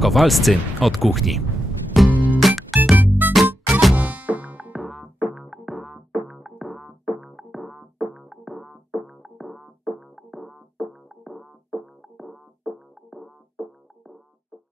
Kowalscy od kuchni.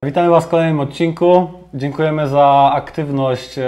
Witamy Was w kolejnym odcinku. Dziękujemy za aktywność e,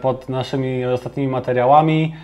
pod naszymi ostatnimi materiałami.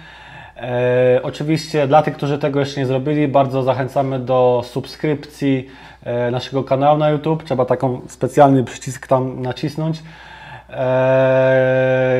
E, oczywiście dla tych, którzy tego jeszcze nie zrobili, bardzo zachęcamy do subskrypcji e, naszego kanału na YouTube. Trzeba taką specjalny przycisk tam nacisnąć.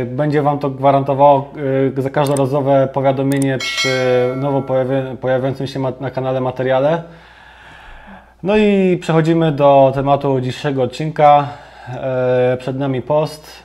Będzie Wam to gwarantowało za każdorazowe powiadomienie przy nowo pojawi- pojawiającym się na kanale materiale. No i przechodzimy do tematu dzisiejszego odcinka. E, Przed nami post,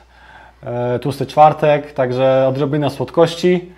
e, tłusty czwartek, także odrobina słodkości.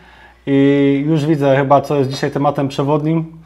I już widzę chyba, co jest dzisiaj tematem przewodnim.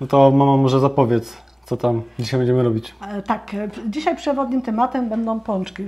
No to mama może zapowiedz, co tam dzisiaj będziemy robić. E, Tak, dzisiaj przewodnim tematem będą pączki.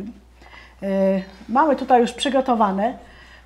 Mamy tutaj już przygotowane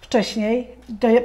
wcześniej.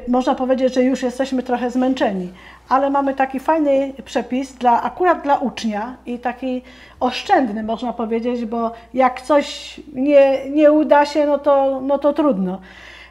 Można powiedzieć, że już jesteśmy trochę zmęczeni, ale mamy taki fajny przepis dla, akurat dla ucznia i taki oszczędny można powiedzieć, bo jak coś nie, nie uda się, no to, no to trudno.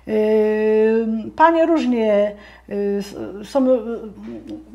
Yy, Panie różnie yy, są yy,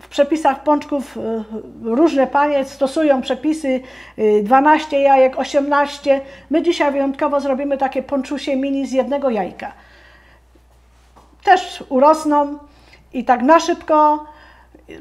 w przepisach pączków różne panie stosują przepisy yy, 12 jajek, 18. My dzisiaj wyjątkowo zrobimy takie pączusie mini z jednego jajka. Też urosną i tak na szybko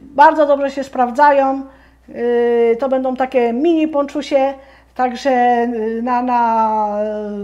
bardzo dobrze się sprawdzają. Yy, To będą takie mini pączusie, także yy, na, na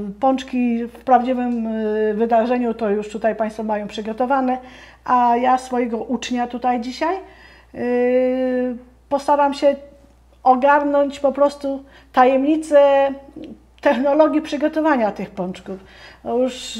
yy, pączki w prawdziwym wydarzeniu to już tutaj Państwo mają przygotowane, a ja swojego ucznia tutaj dzisiaj postaram się ogarnąć po prostu tajemnicę technologii przygotowania tych pączków. Już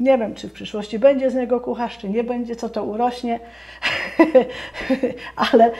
nie wiem, czy w przyszłości będzie z niego kucharz, czy nie będzie, co to urośnie, ale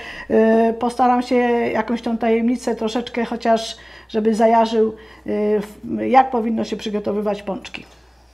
y, postaram się jakąś tą tajemnicę troszeczkę chociaż, żeby zajarzył, y, jak powinno się przygotowywać pączki.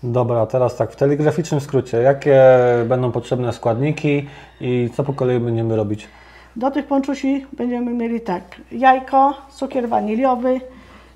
Dobra, teraz tak w telegraficznym skrócie, jakie będą potrzebne składniki i co po kolei będziemy robić? Do tych pączusi będziemy mieli tak, jajko, cukier waniliowy,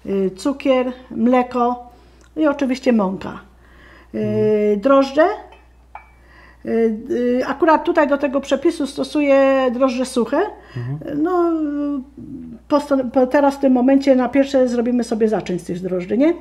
y, cukier, mleko i oczywiście mąka. Y, Drożdże. Y, y, Akurat tutaj do tego przepisu stosuję drożdże suche. No, posta- po- teraz w tym momencie na pierwsze zrobimy sobie zaczyn z tych drożdży, nie?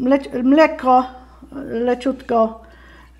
Mle- mleko leciutko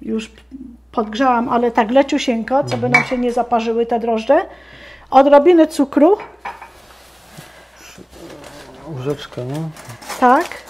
już podgrzałam, ale tak leciusieńko, co by nam się nie zaparzyły te drożdże. Odrobinę cukru, Łyżeczka, no. tak.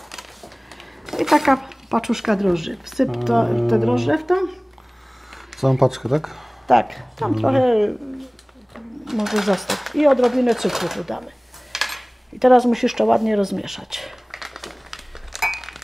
I taka paczuszka drożdży. Wsyp to, te drożdże w to. Całą paczkę, tak? Tak, tam trochę może zostać. I odrobinę cukru dodamy. I teraz musisz to ładnie rozmieszać.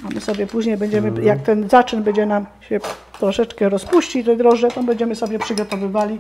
A my sobie później będziemy, jak ten zaczyn będzie nam się troszeczkę rozpuści, te drożdże, to będziemy sobie przygotowywali.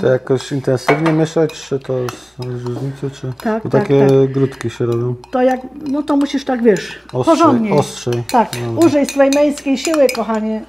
To jakoś intensywnie mieszać, czy to z różnicy, czy Tak, Bo tak, takie tak. grudki się robią? To jak, no to musisz tak, wiesz, Ostrzej, porządnie. ostrzej. Tak, Dobra. użyj swojej męskiej siły, kochanie.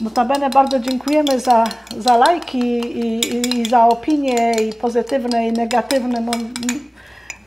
Notabene bardzo dziękujemy za, za lajki i, i, i za opinie i pozytywne i negatywne. No,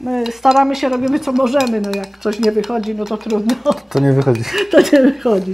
my staramy się, robimy co możemy. No jak coś nie wychodzi, no to trudno. To nie wychodzi. To nie wychodzi.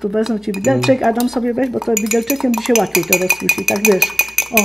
Tu wezmę Ci widelczyk, Adam sobie weź, bo to widelczykiem by się łatwiej to rozpuści. Tak wiesz. O,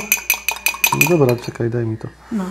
No dobra, czekaj, daj mi to. no.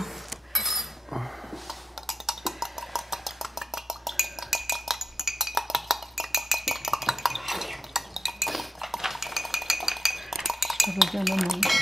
Będziemy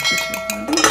przyciągnąć.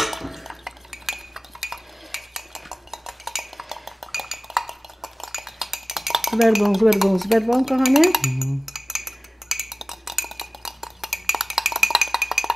Z werbą, z werbą, z werbą, kochanie.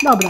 Dobra,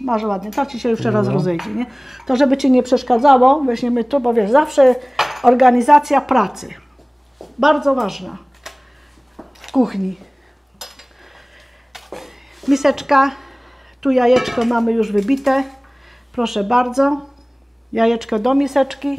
masz ładnie. To ci się już teraz rozejdzie, nie? To żeby ci nie przeszkadzało, weźmiemy tu, bo wiesz, zawsze organizacja pracy. Bardzo ważna w kuchni. Miseczka, tu jajeczko mamy już wybite. Proszę bardzo. Jajeczko do miseczki.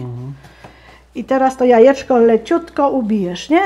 I teraz to jajeczko leciutko ubijesz, nie?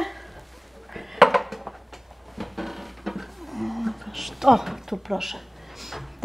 O, tu proszę.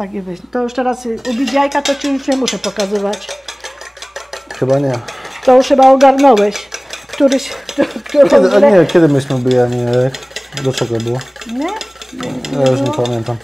Tak i weź. To już teraz y, ubić jajka, to Ci już nie muszę pokazywać. Chyba nie. To już chyba ogarnąłeś. Któryś, którą Kiedy, a nie, kiedy myśmy bijali jajek? Do czego było? Nie? Nie, Ja już nie było? pamiętam.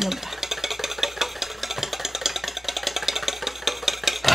Dobra.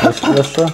Jeszcze? jeszcze?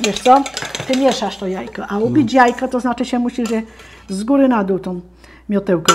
Wiesz co? Ty mieszasz to jajko, a ubić jajko to znaczy się musisz je z góry na dół tą miotełką.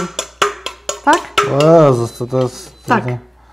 Tak? O Jezus, to teraz... Tak.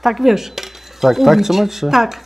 Tak, wiesz. Tak, tak trzymać? Czy? Tak.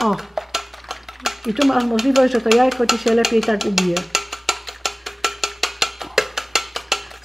O. I tu masz możliwość, że to jajko Ci się lepiej tak ubije.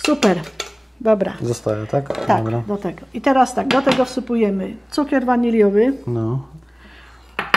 Super. Dobra. Zostaje, tak? Tak, Dobra. do tego. I teraz tak, do tego wsypujemy cukier waniliowy, No.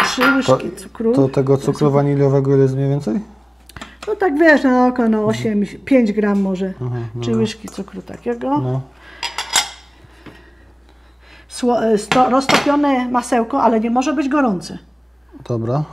trzy To, łyżki cukru. to tego cukru waniliowego ile jest mniej więcej? No tak wiesz, na oko, no 8, 5 gram może. Trzy łyżki cukru takiego. No. Sło, e, sto, roztopione masełko, ale nie może być gorące. Dobra.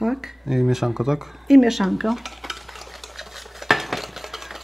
Tak? I mieszanko, tak? I mieszanko.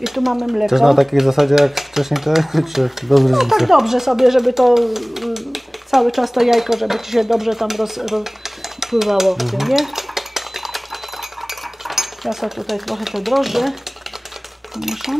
I tu mamy mleko. Też na takiej zasadzie jak wcześniej te, czy bez No tak dobrze sobie, żeby to y, cały czas to jajko, żeby ci się dobrze tam roz, rozpływało w tym, nie? Ja sobie tutaj trochę te drożdże mieszam.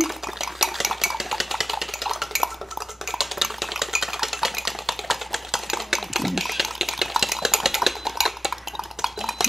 Już.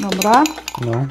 Dobra. No.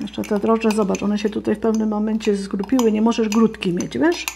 Jeszcze te drożdże, zobacz, one się tutaj w pewnym momencie zgrupiły. Nie możesz grudki mieć, wiesz?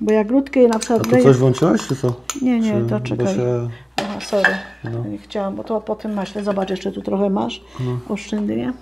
Bo jak grudki na Mhm. A przykład... tu coś włączyłeś, czy co? Nie, nie, Czy- to czekaj. Się... Aha, sorry. Nie chciałam, bo to po tym maśle. Zobacz, jeszcze tu trochę masz. Oszczędnie.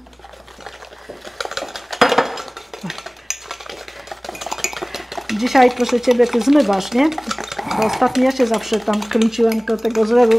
Dzisiaj, proszę Ciebie, Ty zmywasz, nie? Bo ostatnio ja się zawsze tam kręciłem koło tego zlewu.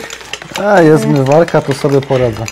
A, jest zmywarka, to sobie poradzę.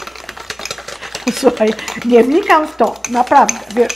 Słuchaj, nie wnikam w to, naprawdę, wiesz.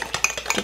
Czy,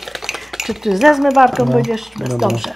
czy Ty ze zmywarką będziesz, czy bez dobra. dobrze.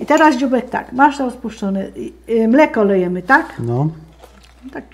I teraz, Dziubek, tak, masz rozpuszczone, y, mleko lejemy, tak? No. Tak.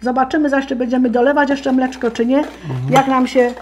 Zobaczymy zaś, czy będziemy dolewać jeszcze mleczko, czy nie. Jak nam się...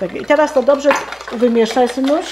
Tak. I teraz to dobrze wymieszaj, synuś.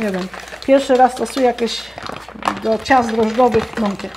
Nie wiem. Pierwszy raz stosuję jakieś do ciast drożdżowych mąkę.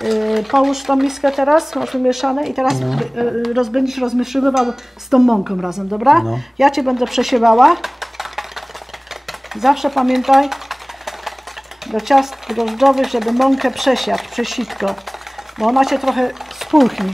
Yy, połóż tą miskę teraz, masz wymieszane i teraz yy, roz, będziesz rozmieszywał z tą mąką razem, dobra? No. Ja Cię będę przesiewała. Zawsze pamiętaj, do ciast drożdżowych, żeby mąkę przesiać przez sitko, bo ona się trochę spulchni.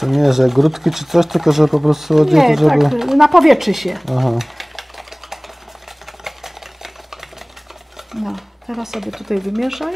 To nie, że grudki czy coś, tylko że po prostu Nie, żeby... tak, napowietrzy się. Aha. No, teraz sobie tutaj wymieszaj.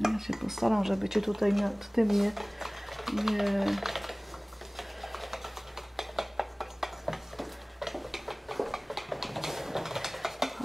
Ja się postaram, żeby Cię tutaj nad tym nie... nie...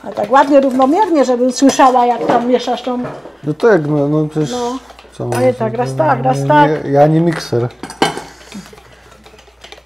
A tak ładnie, równomiernie, żebym słyszała, jak tam mieszasz tą... No tak, no, no przecież... No. Co Ale mówię, tak, to- raz tak, raz nie, tak. Nie, ja nie mikser.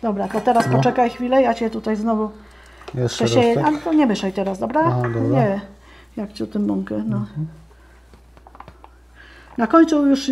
Dobra, to teraz poczekaj chwilę, ja Cię tutaj znowu Jeszcze raz, przesieję. tak? Ale to nie mieszaj teraz, dobra? Aha, dobra. Nie, jak Ci o tym mąkę, no. Na końcu już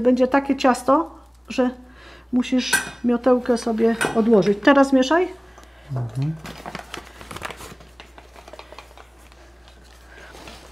będzie takie ciasto, że musisz miotełkę sobie odłożyć. Teraz mieszaj.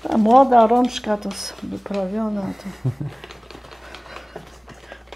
Ta młoda rączka to wyprawiona.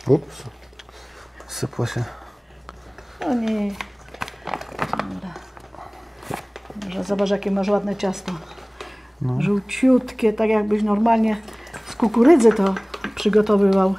To... Ups. Sypło się. O nie. Dobra. Może zobacz, jakie masz ładne ciasto. Żółciutkie, tak jakbyś normalnie z kukurydzy to przygotowywał.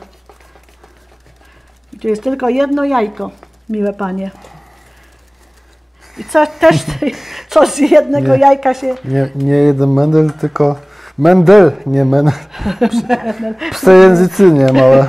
I tu jest tylko jedno jajko, miłe panie. I co, też coś z jednego Nie. jajka się... Nie, nie jeden mendel, tylko... Mendel, nie men. Przejęzycynie małe.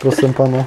Proszę pana.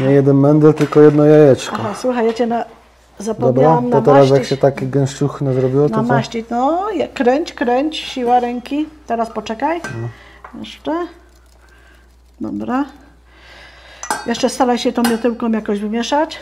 Nie jeden mendel, tylko jedno jajeczko. Aha, słuchaj, ja cię na... Dobra, zapomniałam to teraz jak się takie gęściuchne zrobiło, to co? Namaścić. No, je- kręć, kręć, siła ręki. Teraz poczekaj. No. Jeszcze. Dobra. Jeszcze staraj się tą miotełką jakoś wymieszać.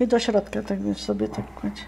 I do środka tak wiesz sobie tak kładź.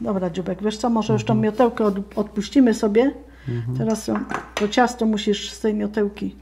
Dobra, Dziubek, wiesz co, może już tą miotełkę od, odpuścimy sobie. Teraz ją, to ciasto musisz z tej miotełki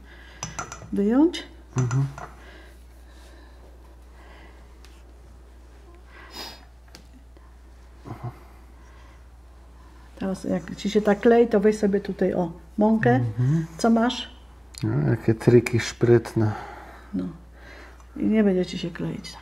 wyjąć. Teraz jak ci się tak klei, to weź sobie tutaj o mąkę. Co masz? No, jakie triki szprytne. I nie będzie ci się kleić tak.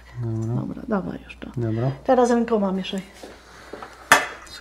Dobra, dawaj już to. Dobra. Teraz rękoma mieszaj.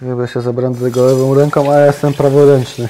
Bo ja się zabrałem do tego lewą ręką, a ja jestem praworęczny.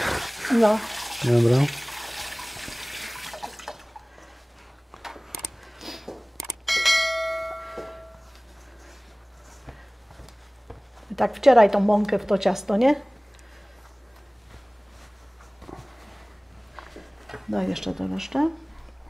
No. Dobra. I tak wcieraj tą mąkę w to ciasto, nie? Daj jeszcze to resztę.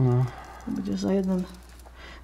No. Będzie za jeden.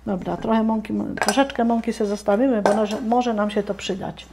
Dobra, trochę mąki, troszeczkę mąki sobie zostawimy, bo może, może nam się to przydać.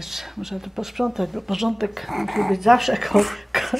Wiesz, muszę tu posprzątać, bo porządek musi być zawsze ko- ko-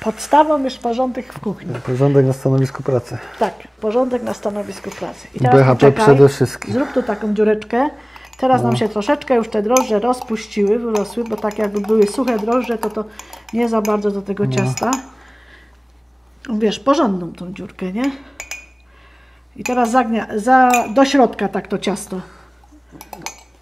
podstawą jest porządek w kuchni. Porządek na stanowisku pracy. Tak, porządek na stanowisku pracy. I BHP poczekaj, przede wszystkim. Zrób tu taką dziureczkę. Teraz nam się troszeczkę już te drożdże rozpuściły, wyrosły, bo tak jakby były suche drożdże, to to nie za bardzo do tego ciasta. Wiesz, porządną tą dziurkę, nie? I teraz zagnia, za, do środka tak to ciasto.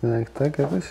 Jak tak jakoś?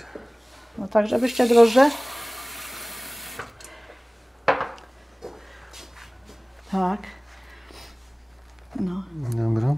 No tak, żebyście drożdże. Tak. No, Dobra.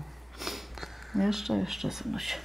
jeszcze, jeszcze synuś.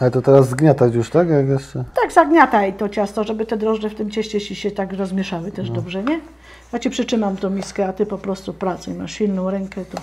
Ale to teraz zgniatać już, tak? Jak jeszcze? Tak, zagniataj to ciasto, żeby te drożdże w tym cieście ci się tak rozmieszały też dobrze, nie? Ja ci przytrzymam tą miskę, a ty po prostu pracuj. Masz silną rękę, to...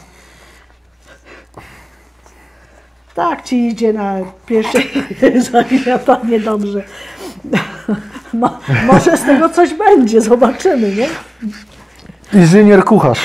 Tak ci idzie na pierwsze zagniatanie dobrze. Mo, może z tego coś będzie, zobaczymy, nie? Inżynier kucharz.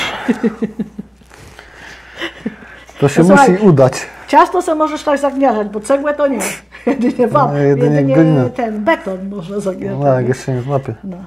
To się No słuchaj. musi udać. Ciasto sobie możesz tak zagniatać, bo cegłę to nie. Jedynie, wam, No, jedynie jedynie ten beton można No zagniatać. tak, nie? jeszcze nie złapię. No.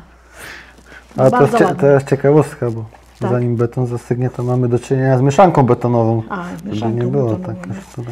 Ale to jest, cie, to jest ciekawostka, bo Tak. zanim beton zastygnie, to mamy do czynienia z mieszanką betonową. A, mieszanką nie było betonową, tak.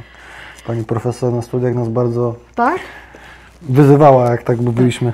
Pani profesor na studiach nas bardzo Tak? wyzywała, jak tak mówiliśmy.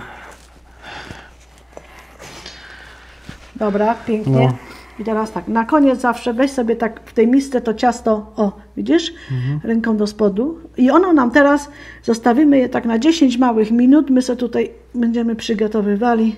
Dobra, pięknie. No. I teraz tak, na koniec zawsze weź sobie tak w tej misce to ciasto, o, widzisz, Mhm. ręką do spodu. I ono nam teraz, zostawimy je tak na 10 małych minut. My sobie tutaj będziemy przygotowywali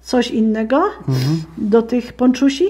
coś innego Mhm. do tych ponczusi.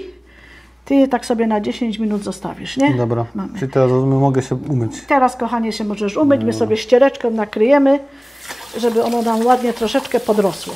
Ty je tak sobie na 10 minut zostawisz, nie? Dobra, Mamy. czyli teraz mogę się umyć. Teraz, kochanie, się możesz umyć. No. My sobie ściereczką nakryjemy, żeby ono nam ładnie troszeczkę podrosło.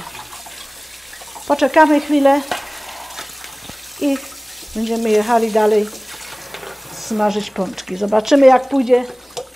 Poczekamy chwilę i będziemy jechali dalej smażyć pączki. Zobaczymy, jak pójdzie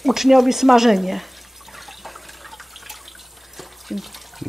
uczniowi smażenie.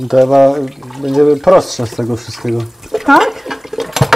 To chyba będziemy prostsze z tego wszystkiego. Tak?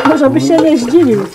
No, żeby się nie zdziwił.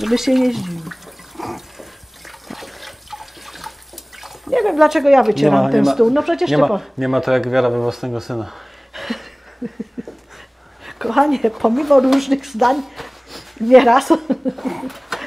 Żeby się nie zdziwił. Nie wiem, dlaczego ja wycieram ten stół. No przecież nie ma, po... nie ma to jak wiara we własnego syna. Kochanie, pomimo różnych zdań, nieraz,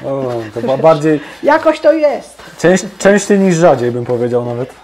O, to ba- bardziej, jakoś to jest. częś, częściej niż rzadziej bym powiedział nawet.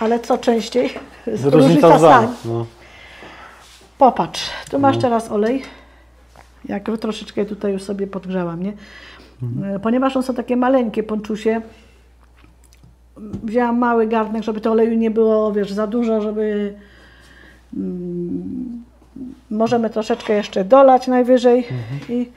Ale co częściej? Różnica zdań. No. Popatrz, tu masz teraz olej. Ja go troszeczkę tutaj już sobie podgrzałam, nie? E, Ponieważ one są takie maleńkie ponczusie, wzięłam mały garnek, żeby to oleju nie było, wiesz, za dużo, żeby... Mm, możemy troszeczkę jeszcze dolać najwyżej i...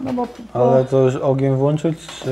No bo, bo Ale to już ogień włączyć, czy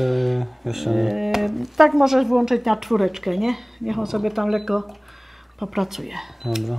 jeszcze nie? e, tak możesz włączyć na czwóreczkę, nie? Niech on sobie tam lekko popracuje. Dobra.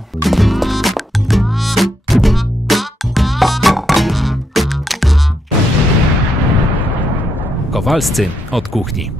Kowalscy od kuchni.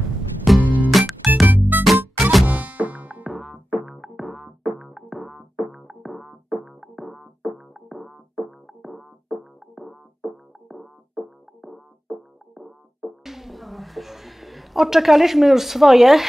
Odczekaliśmy już swoje,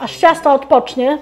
aż ciasto odpocznie.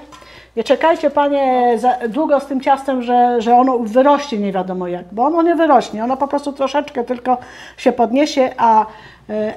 Nie czekajcie Panie długo z tym ciastem, że, że ono wyrośnie nie wiadomo jak, bo ono nie wyrośnie, ono po prostu troszeczkę tylko się podniesie, a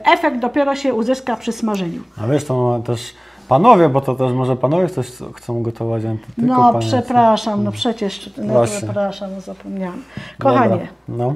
efekt dopiero się uzyska przy smażeniu. A wiesz, to też panowie, bo to też może panowie coś chcą gotować, a No panie. przepraszam, no przecież, no Właśnie. przepraszam, no zapomniałam. Dobra. Kochanie, No.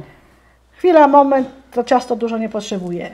chwila, moment, to ciasto dużo nie potrzebuje.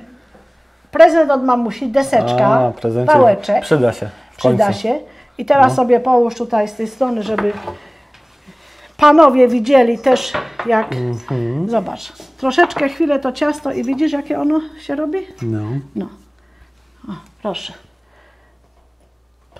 Prezent od mamusi, deseczka, A, prezencie. pałeczek. Przyda się. Przyda się. I teraz sobie połóż tutaj z tej strony, żeby panowie widzieli też jak. Mhm. Zobacz, troszeczkę chwilę to ciasto i widzisz jakie ono się robi? No. No. O, proszę.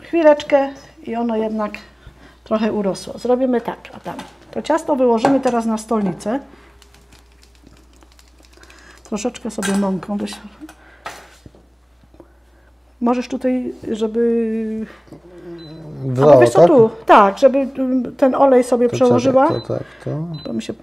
Chwileczkę i ono jednak trochę urosło. Zrobimy tak, Adam. To ciasto wyłożymy teraz na stolnicę. Troszeczkę sobie mąką weź. Możesz tutaj, żeby... Wrzało, Ale wiesz co tak? tu? Tak, żeby mm, ten olej sobie To przełożyła. czekaj, To tak, to. To mi się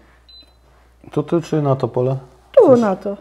To tu czy na to pole? tu na to.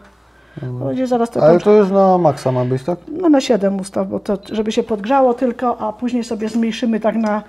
Będzie zaraz to Ale to już na maksa ma być, tak? No na 7 ustaw, bo to, żeby się podgrzało tylko, a później sobie zmniejszymy tak na,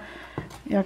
jak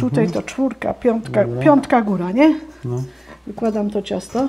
tutaj to czwórka, piątka, piątka góra, nie? No. Wykładam to ciasto.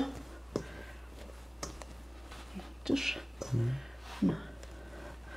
Widzisz?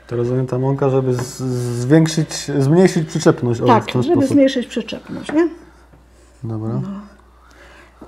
To rozumiem ta mąka, żeby zwiększyć, zmniejszyć przyczepność. Tak, żeby sposób. zmniejszyć przyczepność, nie? Dobra.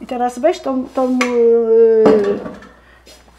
I teraz weź tą, tą yy,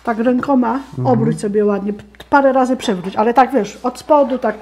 tak rękoma, Mhm. obróć sobie ładnie, parę razy przewróć, ale tak wiesz, od spodu, tak,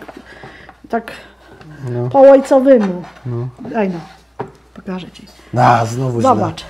tak No. po ojcowemu. No. Daj no, pokażę Ci. A, znowu źle. Zobacz.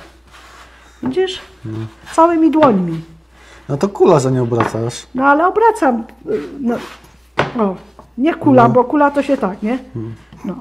Widzisz? Całymi dłońmi. No to kula, że nie obracasz. No ale obracam. y, No, o, nie kula, No. bo kula to się tak, nie? No.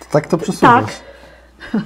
To tak to przesuwasz. Tak.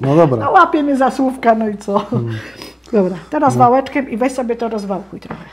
No dobra. No łapie mnie za słówka, no i co? Hmm. Dobra, teraz No. wałeczkiem i weź sobie to rozwałkuj trochę.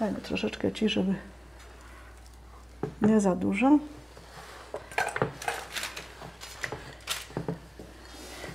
Dajmy troszeczkę ci, żeby nie za dużo.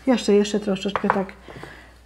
Jeszcze, jeszcze troszeczkę tak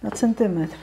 na centymetr.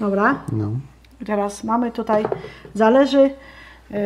Dobra. No. Teraz mamy tutaj, zależy, yy,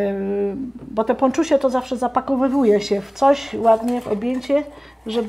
bo te ponczusie to zawsze zapakowywuje się w coś ładnie, w objęcie, że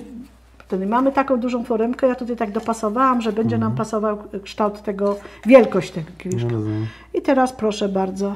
wtedy mamy taką dużą foremkę, ja tutaj tak dopasowałam, że będzie nam pasował kształt tego, wielkość tego kieliszka. I teraz proszę bardzo,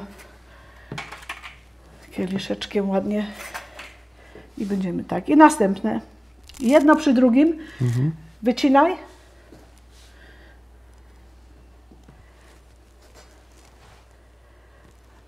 kieliszeczkiem ładnie i będziemy tak. I następne, jedno przy drugim, wycinaj.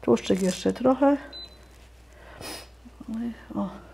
Tłuszczyk jeszcze trochę. O.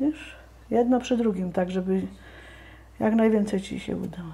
Wiesz? Jedno przy drugim, tak żeby jak najwięcej Ci się udało.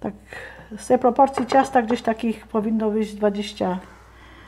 Tak z tej proporcji ciasta gdzieś takich powinno wyjść 22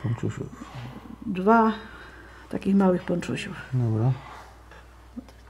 Ponczusiu. takich małych ponczusiów. Dobra.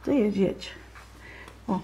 Ty jedź, jedź. O,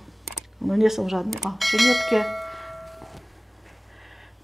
no nie są żadne. O, cieniutkie.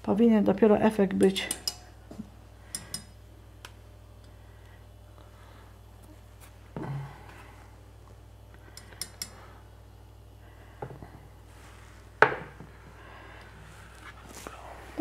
Powinien dopiero efekt być.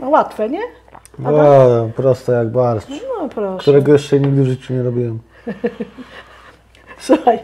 No łatwe, nie? O, proste jak barszcz. No proszę. Którego jeszcze nigdy w życiu nie robiłem. Słuchaj,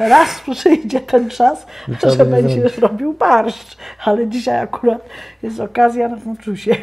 raz przyjdzie ten czas, trzeba że będzie będziesz robił barszcz, ale dzisiaj akurat jest okazja na Monczusie.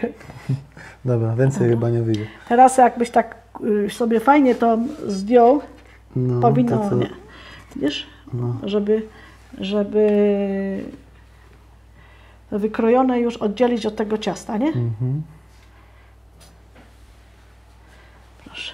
Dobra, więcej chyba nie wyjdzie. Teraz jakbyś tak y, sobie fajnie to zdjął, No, powinno, to co- nie, wiesz, żeby, żeby to wykrojone już oddzielić od tego ciasta, nie? Mhm. Proszę.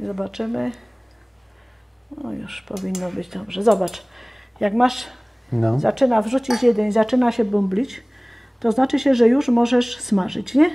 Zobaczymy. No już powinno być dobrze. Zobacz, jak masz No. zaczyna wrzucić jeden i zaczyna się bąblić, to znaczy się, że już możesz smażyć, nie?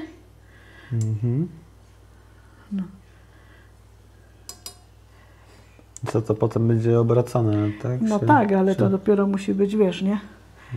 Co to potem będzie obracane, tak? No Czy- tak, ale czy- to dopiero musi być, wiesz, nie?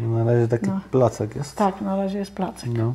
No, na razie taki No. placek jest. Tak, na razie jest placek. No.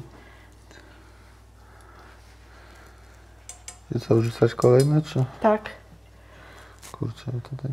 I co, rzucać kolejne, czy? Tak. Kurczę, tutaj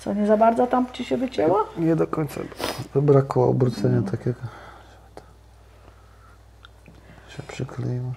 Co, nie za bardzo tam ci się wycięło? nie do końca wybrakło obrócenia takiego. Się przykleiło.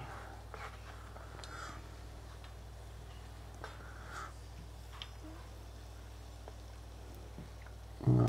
No.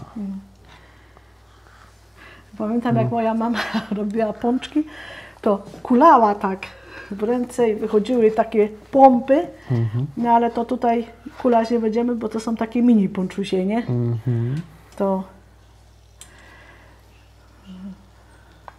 Pamiętam, jak moja mama robiła pączki, to kulała tak w ręce i wychodziły takie pompy, no ale to tutaj kulać nie będziemy, bo to są takie mini pączusie, nie? Mhm. To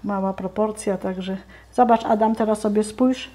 mała proporcja, także zobacz Adam, teraz sobie spójrz.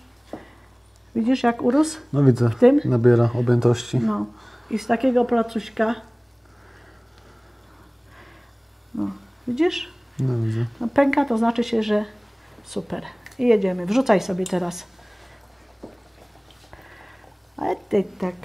Widzisz jak urósł? No widzę, tym? nabiera objętości. No i z takiego placuśka, no widzisz? No widzę. No, pęka to znaczy się, że super. I jedziemy. Wrzucaj sobie teraz. Ale ty tak.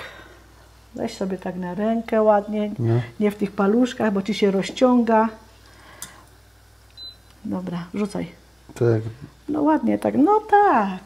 Weź sobie tak na rękę ładnie. No. Nie w tych paluszkach, bo ci się rozciąga. Dobra, wrzucaj. To jak No ładnie tak. No tak.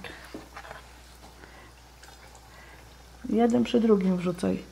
Jeden przy drugim wrzucaj.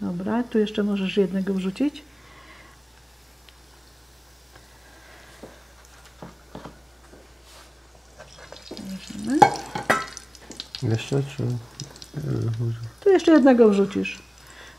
Dobra, tu jeszcze możesz jednego wrzucić. Jeszcze, czy... Tu jeszcze jednego wrzucisz.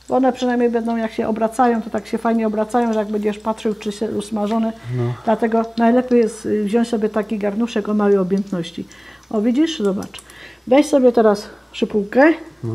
Bo one przynajmniej będą, jak się obracają, to tak się fajnie obracają, że jak będziesz patrzył, czy się usmażone. No. Dlatego najlepiej jest y, wziąć sobie taki garnuszek o małej objętności. O widzisz? Zobacz. Weź sobie teraz szypułkę No.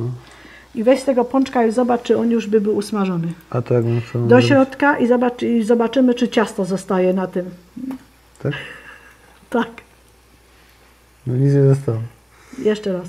i weź z tego pączka i zobacz, czy on już by był usmażony. A co mamy Do środka i, zobacz, i zobaczymy, czy ciasto zostaje na tym. Tak? Tak. No nic nie zostało. Jeszcze raz.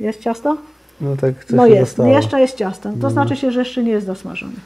Jest ciasto? No tak, coś No jest, zostało. jeszcze jest ciasto. To No. znaczy się, że jeszcze nie jest dosmażony.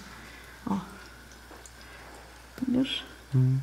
O. Widzisz? Mm.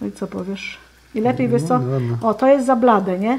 No i co powiesz? I lepiej, wiesz co? No. O, to jest za blade, nie?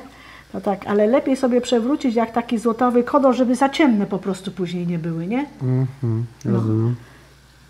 No tak, ale lepiej sobie przewrócić jak taki złotowy kolor, żeby za ciemne po prostu później nie były, nie? Mhm, No. rozumiem.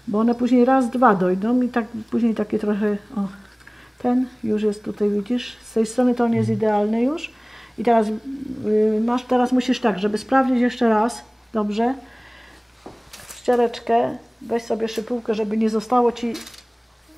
Bo one później raz, dwa dojdą i tak później takie trochę, o, ten już jest tutaj, widzisz? Z tej strony to on jest idealny już. I teraz y, masz, teraz musisz tak, żeby sprawdzić jeszcze raz, dobrze? Ściereczkę, weź sobie szypułkę, żeby nie zostało Ci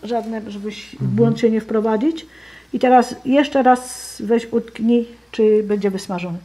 żadne, żebyś w błąd się nie wprowadzić. I teraz jeszcze raz weź utknij, czy będzie wysmażony.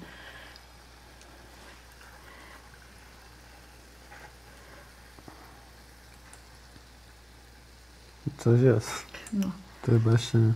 Coś jest. No. To chyba jeszcze nie.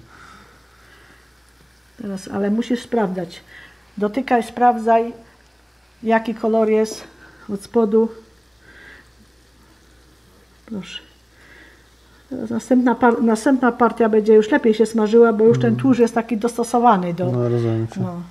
Teraz, ale musisz sprawdzać. Dotykaj, sprawdzaj, jaki kolor jest od spodu. Proszę. Teraz następna, par, następna partia będzie już lepiej się smażyła, bo już ten tłuszcz jest taki dostosowany do. No rozumiem cię. No.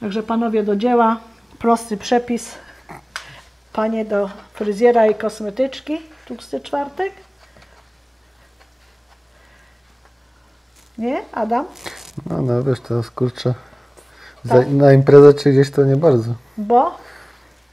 Także panowie do dzieła. Prosty przepis. Panie do fryzjera i kosmetyczki. Tłusty czwartek. Nie, Adam? No, no wiesz, teraz kurczę. Tak. na imprezę czy gdzieś to nie bardzo. Bo?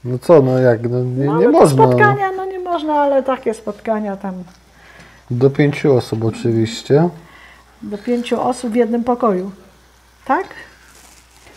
No co, no jak, no nie, No, nie można. no. spotkania, no nie można, ale takie spotkania tam Do pięciu osób oczywiście. do pięciu osób w jednym pokoju. Tak?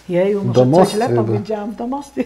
Jeju, może Domostwie coś źle powiedziałam. Domosty.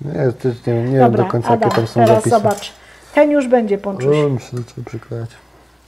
Nie, też nie, nie Dobra, wiem do końca Adam, jakie tam są teraz zapisy. zobacz. Ten już będzie ponczuś. O, muszę to trzeba przyklejać.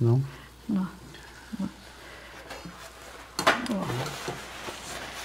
No.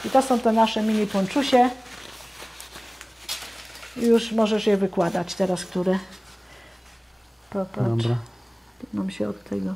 I to są te nasze mini ponczusie. Już możesz je wykładać teraz, które. Popatrz. Dobra. Tu nam się od tego.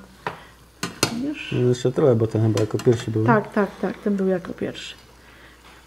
Widzisz? Jeszcze trochę, bo ten chyba jako pierwszy był. Tak, tak, tak. Ten był jako pierwszy.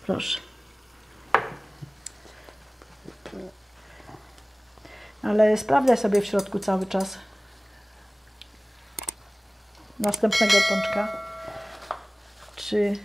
Proszę. Ale sprawdzaj sobie w środku cały czas. Następnego pączka. Czy,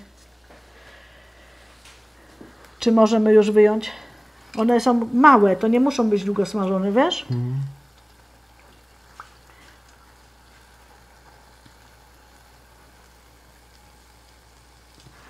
czy możemy już wyjąć? One są małe, to nie muszą być długo smażone, wiesz?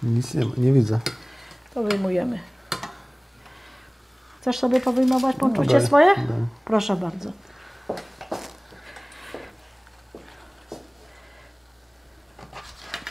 Nic nie, ma, nie widzę. To wyjmujemy. Chcesz sobie powyjmować pączucie daj, swoje? daj. Proszę bardzo.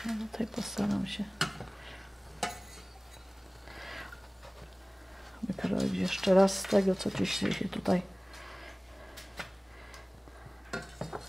No tutaj postaram się wykroić jeszcze raz z tego, co gdzieś się tutaj...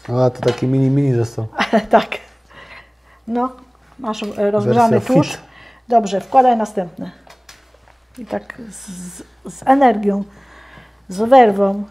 A, to taki mini, mini został. tak. No, masz e, rozgrzany tłuszcz. Dobrze, wkładaj następne. I tak z, z, energią, z werwą.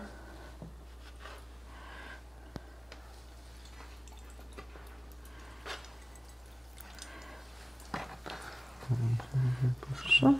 Proszę.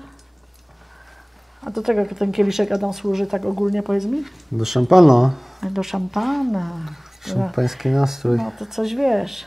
A do czego ten kieliszek Adam służy tak ogólnie, powiedz mi? Do szampana. Do szampana. Szampański nastrój. No to coś wiesz.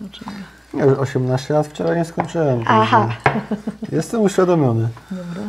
Znaczy, Nie, już 18 lat wczoraj nie skończyłem. Aha. Jestem uświadomiony. Dobra.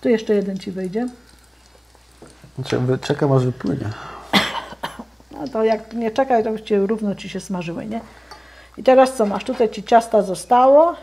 Tu jeszcze jeden ci wejdzie. Znaczy, Czekam aż wypłynie. No to jak nie czekaj, to cię równo ci się smażyły, nie? I teraz co masz? Tutaj ci ciasta zostało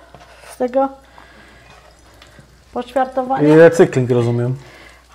z tego I poćwiartowania. recykling rozumiem.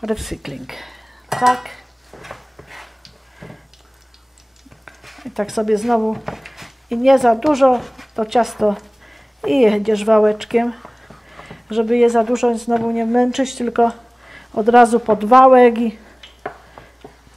Recykling. Tak. I tak sobie znowu i nie za dużo to ciasto i jedziesz wałeczkiem, żeby je za dużo znowu nie męczyć, tylko od razu pod wałek i,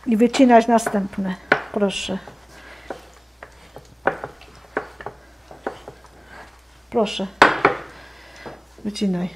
i wycinać następne. Proszę. Proszę. Wycinaj.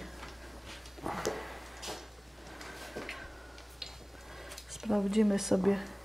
Sprawdzimy sobie.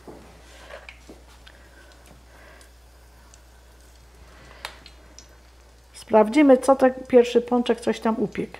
Sprawdzimy, co ten pierwszy pączek coś tam upiekł.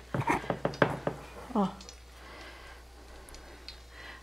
O.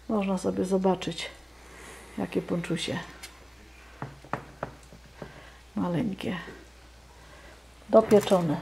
Można sobie zobaczyć, jakie pączusie. Maleńkie. Dopieczone.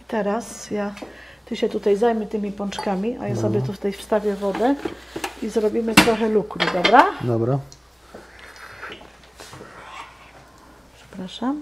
I teraz ja, ty się tutaj zajmę tymi pączkami, a ja sobie tutaj wstawię wodę i zrobimy trochę lukru, dobra? Dobra. Przepraszam.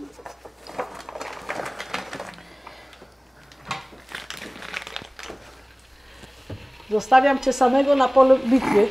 Zostawiam Cię samego na polu bitwy.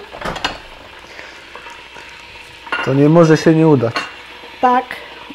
To nie może się nie udać. Tak.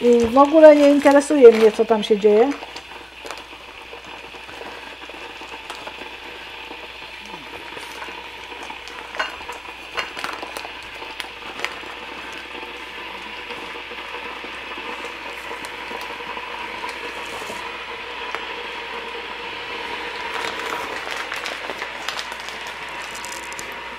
I w ogóle nie interesuje mnie, co tam się dzieje.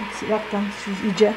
Więc Jak tam ci idzie?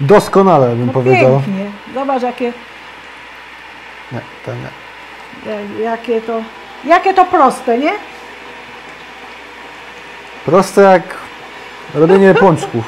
Doskonale bym No powiedział. pięknie. Zobacz, jakie, Nie, to nie. Ja- Jakie to, jakie to proste, nie? Proste jak robienie pączków.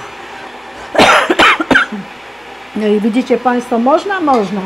No i widzicie Państwo, można? Można.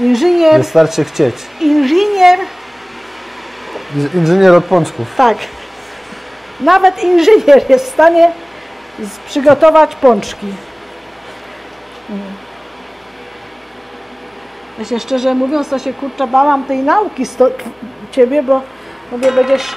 Inżynier, Wystarczy chcieć. inżynier, Inżynier od pączków. tak. Nawet inżynier jest w stanie przygotować pączki. Ja się szczerze mówiąc, to się kurczę bałam tej nauki sto, Ciebie, bo mówię, będziesz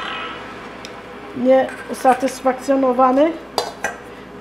nieusatysfakcjonowany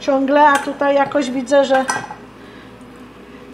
ciągle, a tutaj jakoś widzę, że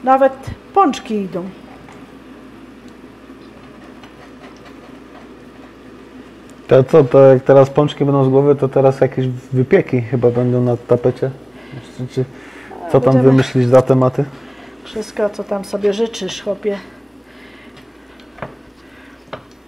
nawet pączki idą. To co, to jak teraz pączki będą z głowy, to teraz jakieś wypieki chyba będą na tapecie. Czy, czy, co tam Będziemy- wymyślić za tematy? Wszystko, co tam sobie życzysz, chłopie.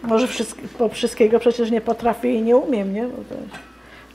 Może wszystko, bo wszystkiego przecież nie potrafię i nie umiem, nie? Bo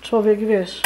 człowiek, wiesz,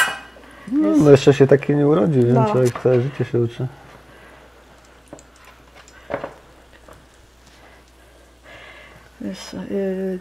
No, no jeszcze się taki nie urodził, nie? No. Człowiek całe życie się uczy. Wiesz, yy,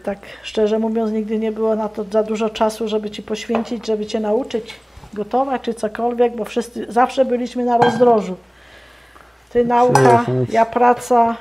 tak szczerze mówiąc, nigdy nie było na to za dużo czasu, żeby ci poświęcić, żeby cię nauczyć gotować czy cokolwiek, bo wszyscy zawsze byliśmy na rozdrożu. Ty nauka, Przyjechać. ja praca.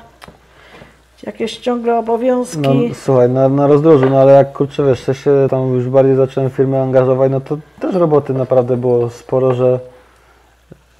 Jakieś ciągle obowiązki. No słuchaj, na, na rozdrożu, no ale jak kurczę wiesz, ja się tam już bardziej zacząłem firmę angażować, no to też roboty naprawdę było sporo, że,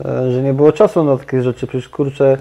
e, że nie było czasu na takie rzeczy. Przecież kurczę,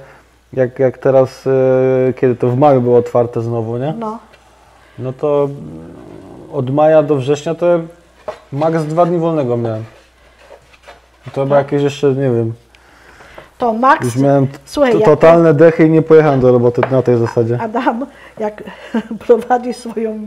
jak, jak teraz, e, kiedy to w maju było otwarte znowu, nie? No, No to od maja do września to maks dwa dni wolnego miałem. To chyba jakieś jeszcze, nie wiem, to Max, już miałem słuchaj, t- jak totalne dechy i nie pojechałem do roboty na tej zasadzie. Adam, jak prowadzi swoją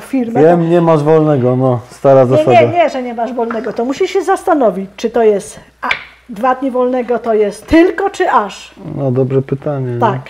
firmę, Wiem, nie masz wolnego, no, stara nie, zasada. nie, nie, że nie masz wolnego, to musisz się zastanowić, czy to jest a, dwa dni wolnego to jest tylko, czy aż. No, dobre pytanie. nie? Tak.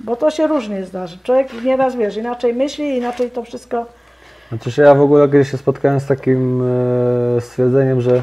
Bo to się różnie zdarzy. Człowiek nieraz wiesz, inaczej myśli, inaczej to wszystko. Znaczy ja w ogóle kiedyś się spotkałem z takim e, stwierdzeniem, że,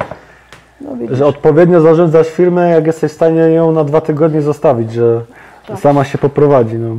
No że odpowiednio zarządzasz firmę, jak jesteś w stanie ją na dwa tygodnie zostawić, że Tak. sama się poprowadzi. No.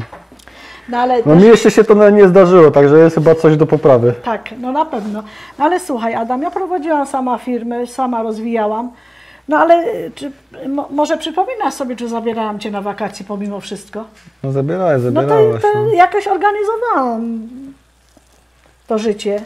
No ale no też, mi jeszcze się to nie zdarzyło, także jest chyba coś do poprawy. tak, no na pewno. No ale słuchaj, Adam, ja prowadziłam sama firmy, sama rozwijałam. No ale y, czy, mo, może przypominasz sobie, czy zabierałam Cię na wakacje pomimo wszystko? No zabierałeś, No to, to no. jakoś organizowałam to życie,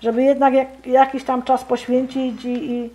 żeby jednak jak, jakiś tam czas poświęcić i, i,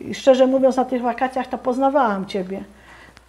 i szczerze mówiąc na tych wakacjach to poznawałam Ciebie.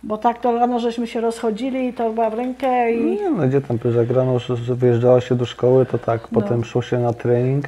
Bo tak to rano żeśmy się rozchodzili i to była w rękę i Nie no, gdzie tam, jak rano, wyjeżdżała się do szkoły, to tak, No. potem szło się na trening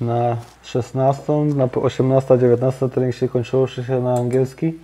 na 16, na 18, 19 trening się kończyło, się na angielski.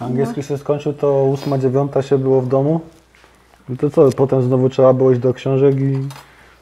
Angielski się skończył, to 8, 9 się było w domu. I to co, potem znowu trzeba było iść do książek i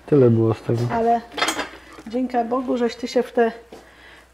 tyle było z tego. ale dzięki Bogu, żeś Ty się w te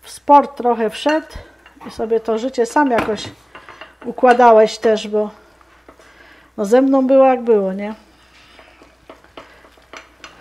w sport trochę wszedł i sobie to życie sam jakoś układałeś też, bo no ze mną było jak było, nie?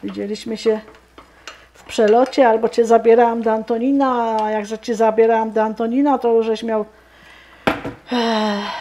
Widzieliśmy się przelocie, albo Cię zabierałam do Antonina, a jak że Cię zabierałam do Antonina, to już żeś miał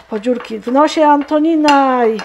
podziurki w nosie Antonina i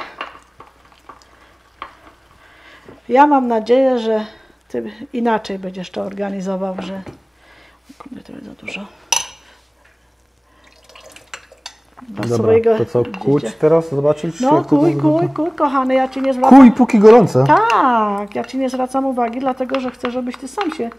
ja mam nadzieję, że Ty inaczej będziesz to organizował, że kurde, to za dużo. Dla Dobra, swojego to co, kuć dziecię. teraz, zobaczyć? No kuj, kuj, kuj, kochany, ja Ci nie zwracam... Kuj, póki gorące. Tak, ja Ci nie zwracam uwagi, dlatego że chcę, żebyś Ty sam się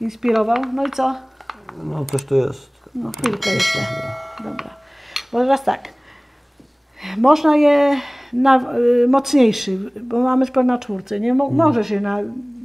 inspirował. No i co? No coś tu jest. No chwilkę jeszcze. Dobra. Bo teraz tak. Można je na y, mocniejszy, bo mamy tylko na czwórce. Nie Mo, może się na,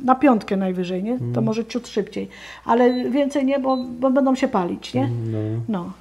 na piątkę najwyżej, nie? To może ciut szybciej. Ale więcej nie, bo, bo będą się palić, nie? No. No.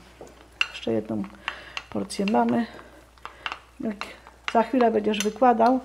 Jeszcze jedną porcję mamy. Jak za chwilę będziesz wykładał.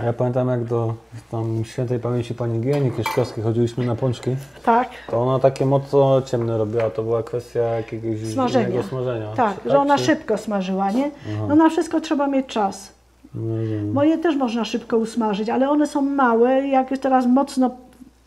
A ja pamiętam jak do tam świętej pamięci pani Gieni Kieszkowskiej chodziliśmy na pączki, Tak, to ona takie mocno ciemne robiła, to była kwestia jakiegoś smażenia. smażenia. Tak, Czy że ona czy- szybko smażyła, nie? Aha. No na wszystko trzeba mieć czas. No. Moje też można szybko usmażyć, ale one są małe. Jak teraz mocno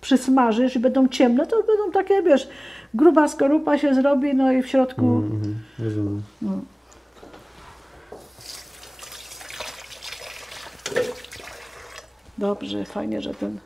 przysmażysz i będą ciemne, to będą takie, wiesz, gruba skorupa się zrobi, no i w środku. Mhm, rozumiem. Dobrze, fajnie, że ten.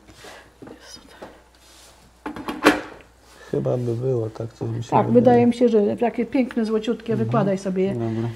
Chyba by było, tak? Coś mi się Tak, wydaje mi się, że takie piękne, złociutkie, wykładaj sobie je. Dobra.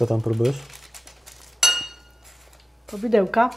Co tam próbujesz? Powidełka.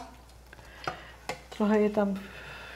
Trochę je tam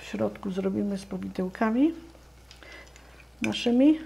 w środku zrobimy z powidełkami naszymi.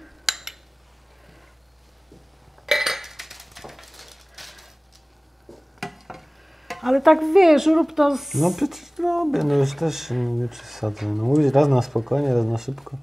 Ale tak wiesz, rób to z... No przecież robię, no już też nie przesadzę. No mówisz raz na spokojnie, raz na szybko.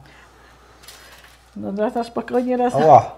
No raz na spokojnie, raz na... Ała!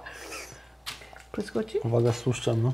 Pryskło ci? Uwaga, słuszczam, no.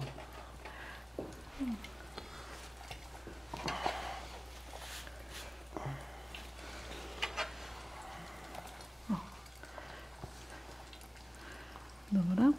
Dobra.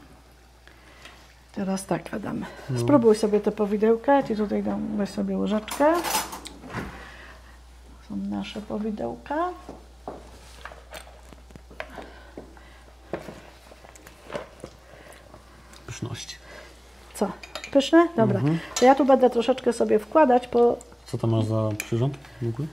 Teraz tak, Adam. Spróbuj sobie te powidełka. Ja Ci tutaj dam, weź sobie łyżeczkę. Są nasze powidełka. Pyszności. Co? Pyszne? Dobra. To ja tu będę troszeczkę sobie wkładać, bo Co to masz za przyrząd w ogóle?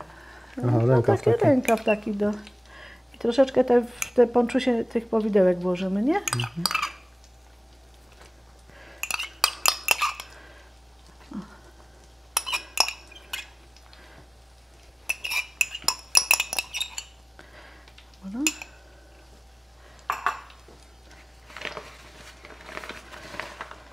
Aha, no, rękaw taki taki. rękaw taki do... I troszeczkę te, w te ponczusie tych powidełek włożymy, nie? Dobra.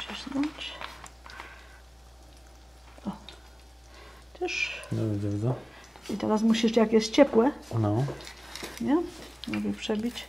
Ścisnąć. O. Też. No widzę, widzę. I teraz musisz, jak jest ciepłe, No. nie? Żeby przebić.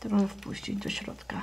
Trochę wpuścić do środka.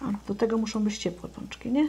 A do tego muszą być ciepłe pączki, nie?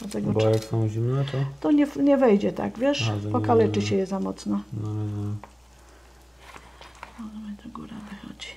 Do tego Bo jak są zimne, to... to nie, nie wejdzie tak, wiesz? Aha, że nie- Pokaleczy się je za mocno. No, no, no. Mi do góra wychodzi.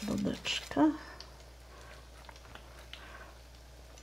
Do środeczka.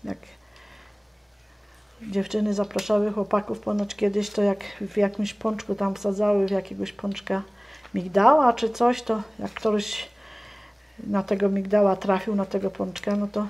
Jak dziewczyny zapraszały chłopaków ponoć kiedyś, to jak w jakimś pączku tam wsadzały w jakiegoś pączka migdała czy coś, to jak któryś na tego migdała trafił, na tego pączka, no to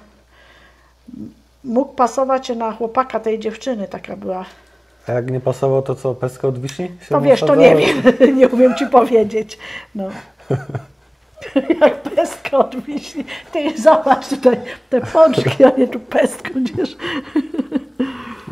mógł pasować na chłopaka tej dziewczyny, taka była. A jak nie pasował, to co, pestka od wiśni? się To wiesz, to nie wiem, nie umiem Ci powiedzieć. No. Jak pestka od wiśni. Ty zobacz tutaj te pączki, a nie tu pestką gdzieś.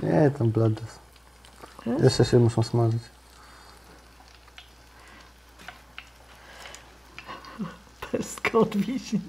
Nie, tam blades. Hmm? Jeszcze się muszą smażyć. Pestka od wiśni.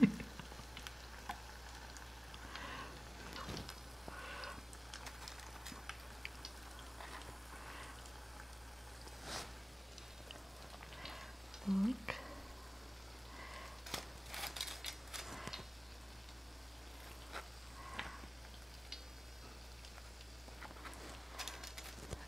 Tak.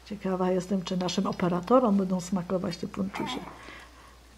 Ciekawa jestem, czy naszym operatorom będą smakować te ponczusie.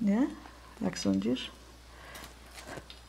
Nie? Jak sądzisz?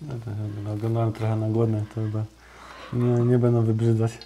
No, no, oglądałem trochę na głodne, to chyba nie, nie będą wybrzydzać.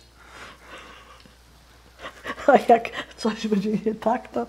A jak coś będzie nie tak, to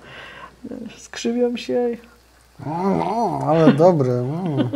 skrzywią się. i- O, ale dobre. mm.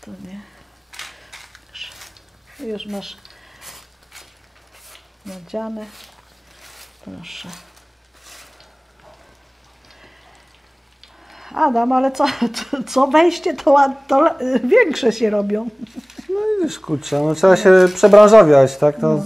To nie. Już, już masz nadziane. Proszę. Adam, ale co, co, co wejście, to, to większe się robią. No i wiesz, kurczę, no trzeba się przebranżawiać, tak? To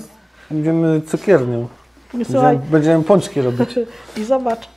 będziemy cukiernią. Słuchaj, Będziemy, będziemy pączki robić. i zobacz,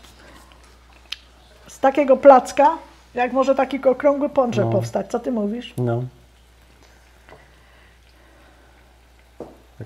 z takiego placka, jak może taki okrągły pączek No. powstać. Co ty mówisz? No.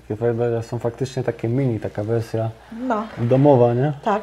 Takie są faktycznie takie mini, taka wersja No, domowa, nie? tak.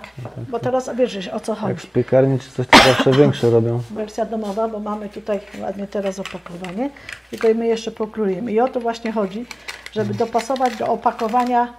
Bo teraz wiesz o co Jak chodzi. w piekarni czy coś, to zawsze większe robią. Wersja domowa, bo mamy tutaj ładnie teraz opakowanie. Tylko my jeszcze pokrojemy. I o to właśnie chodzi, żeby dopasować do opakowania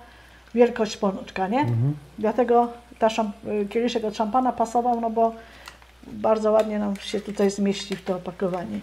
wielkość pączka, nie? Dlatego ta y, kieliszek od szampana pasował, no bo bardzo ładnie nam się tutaj zmieści w to opakowanie.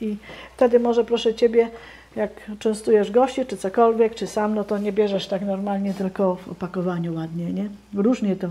I wtedy może proszę Ciebie, jak częstujesz gości, czy cokolwiek, czy sam, no to nie bierzesz tak normalnie, tylko w opakowaniu ładnie, nie? Różnie to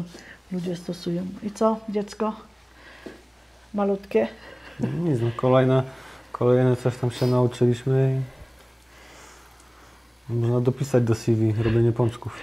ludzie stosują. I co, dziecko? Malutkie. Nic, no kolejne, kolejne coś tam się nauczyliśmy i można dopisać do CV robienie pączków.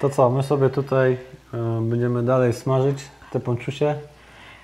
To co, my sobie tutaj e, będziemy dalej smażyć te pączusie.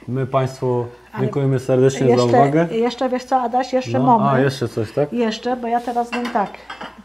My Państwu dziękujemy serdecznie za Jeszcze, uwagę. jeszcze wiesz co, Adaś, jeszcze No, moment. a, jeszcze coś, tak? Jeszcze, bo ja teraz dam tak,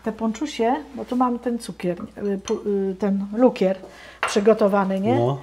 te ponczusie, bo tu mam ten cukier, y, y, ten lukier przygotowany, nie? No.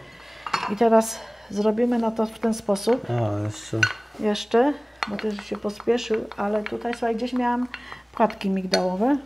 I teraz zrobimy na to w ten sposób A, jeszcze. jeszcze, bo też się pospieszył, ale tutaj, słuchaj, gdzieś miałam płatki migdałowe.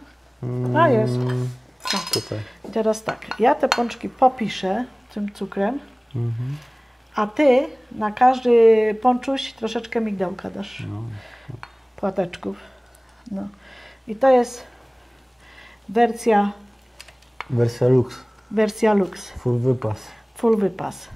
A, jest. Mm, O. Tutaj. I teraz tak, ja te pączki popiszę tym cukrem, Mhm. A Ty na każdy pączuś troszeczkę migdałka dasz. No. płateczków. No. I to jest wersja, Wersja Lux, wersja Lux, full wypas. full wypas.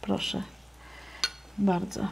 Proszę. Bardzo.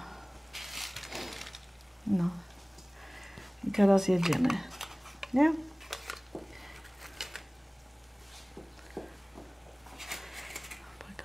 No. I teraz jedziemy. Nie?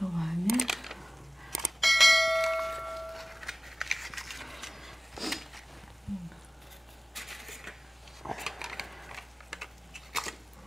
Opakowanie.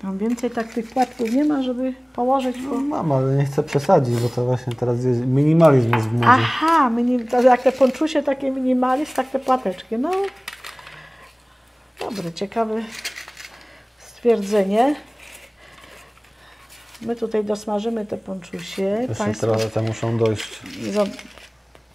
Tam więcej tak tych płatków nie ma, żeby położyć, bo... No mam, ale nie chcę przesadzić, bo to właśnie teraz jest minimalizm jest w modzie. Aha, mini, to jak te ponczusie takie minimalizm, tak te płateczki. No, dobre, ciekawe stwierdzenie. My tutaj dosmażymy te ponczusie. Jeszcze Państwo trochę muszą dojść.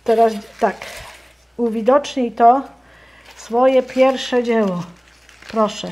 teraz tak, uwidocznij to swoje pierwsze dzieło. Proszę.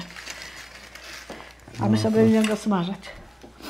A my sobie będziemy dosmażać.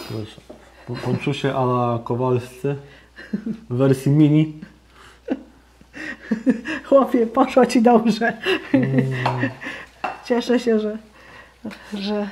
Proszę. Po- Ponczusie a la Kowalscy w wersji mini. Chłopie, poszło Ci dobrze. Cieszę się, że, że...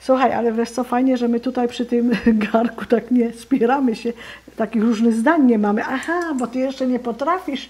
Słuchaj, ale wiesz co, fajnie, że my tutaj przy tym garku tak nie spieramy się, takich różnych zdań nie mamy. Aha, bo Ty jeszcze nie potrafisz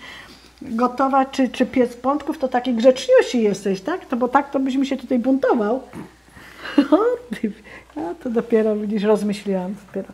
gotować czy, czy piec pączków, to taki grzeczniusi jesteś, tak? To bo tak to byś mi się tutaj buntował. O, ty, a to dopiero, widzisz, rozmyśliłam dopiero.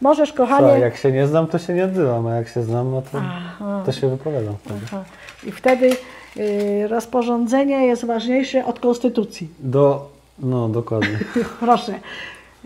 Możesz, kochanie... Słuchaj, jak się nie znam, to się nie odzywam, a jak się znam, no to, Aha. to się wypowiadam wtedy. Aha. I wtedy y, rozporządzenie jest ważniejsze od konstytucji. Do, no dokładnie. Proszę,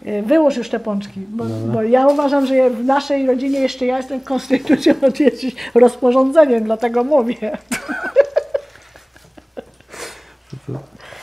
y, wyłóż już te pączki, bo, bo ja uważam, że w naszej rodzinie jeszcze ja jestem konstytucją, jesteś rozporządzeniem, dlatego mówię.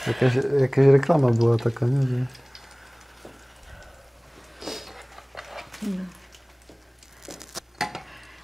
Jakaś, jakaś reklama była taka, nie wiem.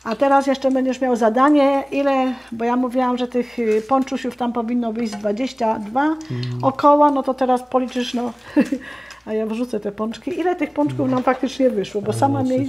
A teraz jeszcze będziesz miał zadanie, ile, bo ja mówiłam, że tych y, pączusiów tam powinno być z 22 około, no to teraz policzysz, no, a ja wrzucę te pączki. Ile tych pączków nam faktycznie wyszło, bo sama mnie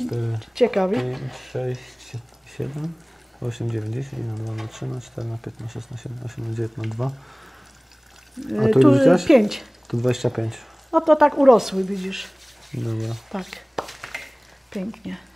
ciekawi. 5, 6, 7, 8, 9, 10, na 2, na 3, na 4, na 5, na 6, na 7, na 8, na 9, na 2. A Y, tu tu już widziałeś? 5. Tu 25. No to tak urosły, widzisz. Dobra. Tak. Pięknie.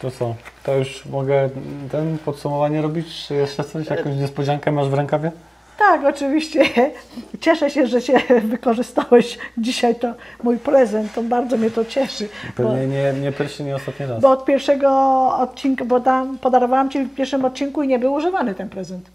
To co? To już mogę ten podsumowanie robić? Czy jeszcze coś? Jakąś niespodziankę masz w rękawie? Tak, oczywiście. Cieszę się, że się wykorzystałeś dzisiaj to mój prezent. To bardzo mnie to cieszy. Bo, Pewnie nie, nie pierwszy, nie ostatni raz. bo od pierwszego odcinka, bo tam podarowałam Ci w pierwszym odcinku i nie był używany ten prezent.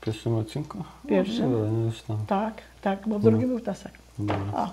W pierwszym odcinku? Pierwszym. No, dobra, no już tam. Tak, tak, bo w drugim był tasek. Dobra. O,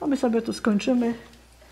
to my sobie tu skończymy.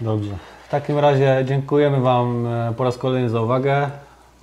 Dobrze. W takim razie dziękujemy Wam e, po raz kolejny za uwagę.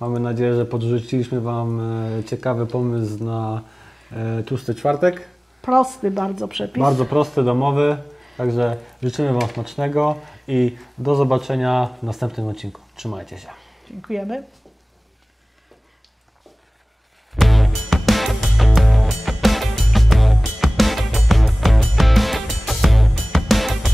Mamy nadzieję, że podrzuciliśmy Wam e, ciekawy pomysł na e, tłusty czwartek. Prosty bardzo przepis. Bardzo prosty, domowy. Także życzymy Wam smacznego i do zobaczenia w następnym odcinku. Trzymajcie się. Dziękujemy.